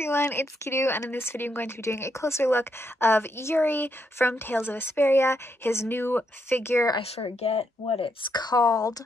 everyone, it's Kiru, and in this video I'm going to be doing a closer look of Yuri from Tales of Vesperia, his new figure, I forget what it's called.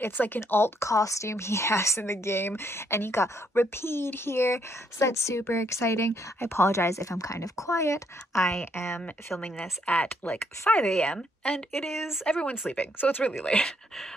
It's like an alt costume he has in the game, and you got Repede here, so that's super exciting. I apologize if I'm kind of quiet. I am filming this at like 5 a.m., and it is everyone's sleeping, so it's really late.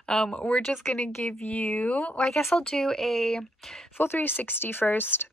Um, we're just gonna give you, well, I guess I'll do a full 360 first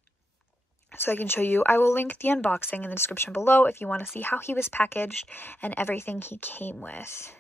so I can show you. I will link the unboxing in the description below if you want to see how he was packaged and everything he came with.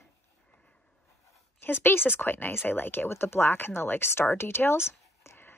His base is quite nice. I like it with the black and the like star details.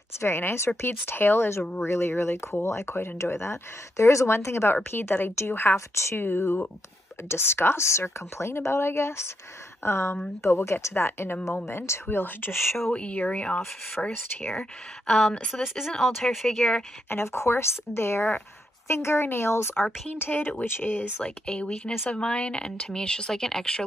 It's very nice. Repede's tail is really, really cool. I quite enjoy that. There is one thing about Repede that I do have to discuss or complain about, I guess. Um, but we'll get to that in a moment. We'll just show Yuri off first here. Um, so this is an Altair figure, and of course their fingernails are painted, which is like a weakness of mine, and to me it's just like an extra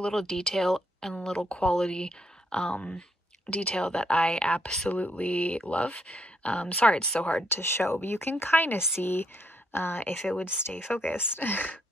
little detail and little quality um, detail that I absolutely love. Um, sorry it's so hard to show, but you can kind of see uh, if it would stay focused.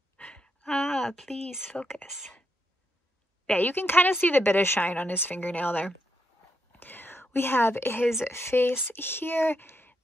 ah, please focus. Yeah, you can kind of see the bit of shine on his fingernail there. We have his face here.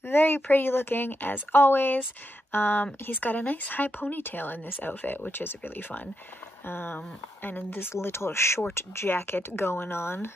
Very pretty looking as always. Um, he's got a nice high ponytail in this outfit, which is really fun. Um, and in this little short jacket going on.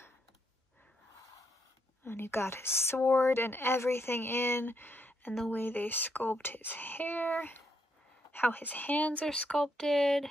And you've got his sword and everything in, and the way they sculpt his hair, how his hands are sculpted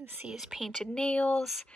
can see his painted nails.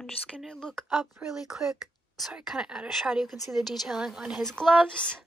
I'm just going to look up really quick. Sorry, kind of out of shadow. You can see the detailing on his gloves.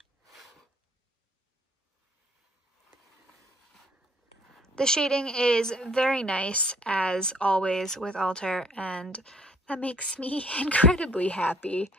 The shading is very nice, as always, with Altair, and that makes me incredibly happy.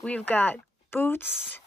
We've got boots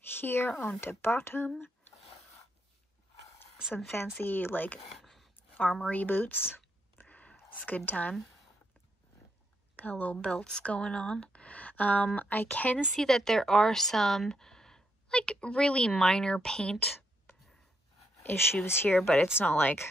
here on the bottom. Some fancy, like, armory boots. It's a good time. Got little belts going on. Um, I can see that there are some like really minor paint issues here, but it's not like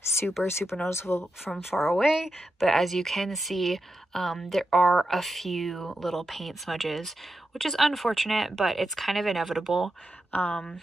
super, super noticeable from far away. But as you can see, um, there are a few little paint smudges, which is unfortunate, but it's kind of inevitable. Um,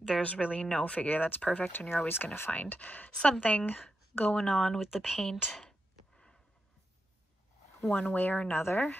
there's really no figure that's perfect, and you're always going to find something going on with the paint one way or another.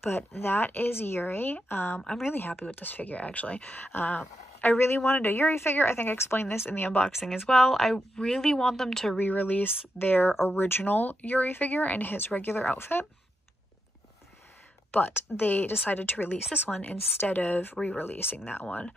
But that is Yuri. Um, I'm really happy with this figure, actually. Uh, I really wanted a Yuri figure. I think I explained this in the unboxing as well. I really want them to re-release their original Yuri figure in his regular outfit. But they decided to release this one instead of re-releasing that one.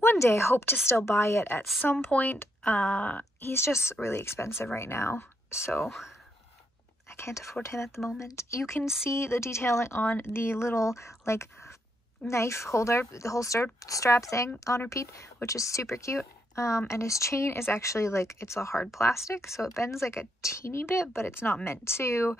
One day, I hope to still buy it at some point. Uh, he's just really expensive right now. So I can't afford him at the moment. You can see the detailing on the little, like, knife holder, the holster strap thing on Repede, which is super cute. Um, and his chain is actually, like, it's a hard plastic, so it bends, like, a teeny bit, but it's not meant to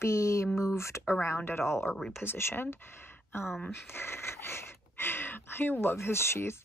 be moved around at all or repositioned. Um, I love his sheath.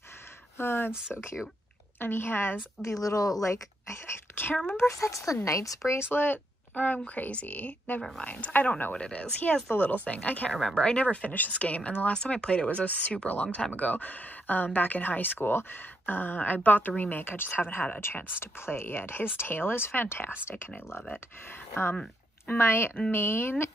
Uh, it's so cute. And he has the little, like, I, I can't remember if that's the knight's bracelet or I'm crazy. Never mind. I don't know what it is. He has the little thing. I can't remember. I never finished this game, and the last time I played it was a super long time ago, um, back in high school. Uh, I bought the remake. I just haven't had a chance to play it yet. His tail is fantastic, and I love it. Um, my main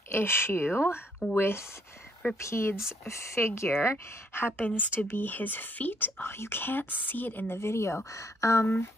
issue with Repede's figure happens to be his feet. Oh, you can't see it in the video. Um,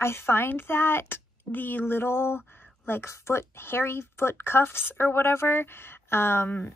I find that the little like foot hairy foot cuffs or whatever um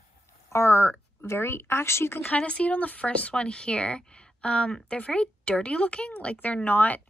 are very actually you can kind of see it on the first one here. Um they're very dirty looking like they're not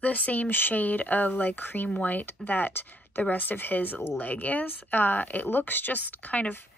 the same shade of like cream white that the rest of his leg is. Uh it looks just kind of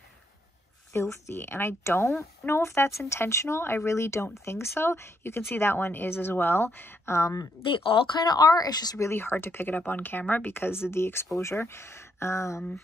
filthy and I don't know if that's intentional. I really don't think so. You can see that one is as well. Um, they all kind of are. It's just really hard to pick it up on camera because of the exposure um,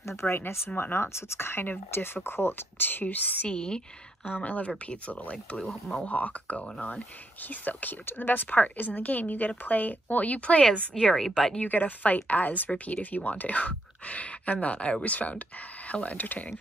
and the brightness and whatnot. So it's kind of difficult to see. Um, I love Repede's little like blue mohawk going on. He's so cute. And the best part is in the game you get to play, well, you play as Yuri, but you get to fight as Repeat if you want to. and that I always found hella entertaining.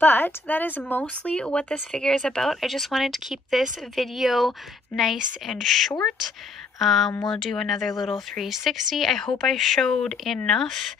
But that is mostly what this figure is about. I just wanted to keep this video nice and short. Um, we'll do another little 360. I hope I showed enough.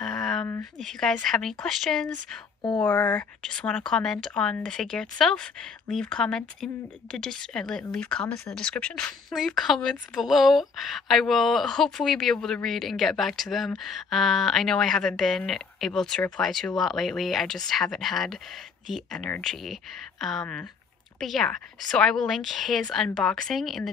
Um, if you guys have any questions or just want to comment on the figure itself, leave comments in the dis- uh, leave comments in the description. leave comments below. I will hopefully be able to read and get back to them. Uh, I know I haven't been able to reply to a lot lately. I just haven't had the energy. Um, but yeah, so I will link his unboxing in the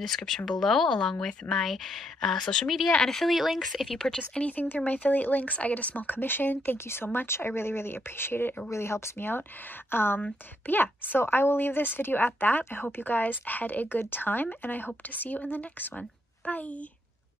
description below, along with my uh, social media and affiliate links. If you purchase anything through my affiliate links, I get a small commission. Thank you so much. I really, really appreciate it. It really helps me out. Um, but yeah, so I will leave this video at that. I hope you guys had a good time, and I hope to see you in the next one. Bye.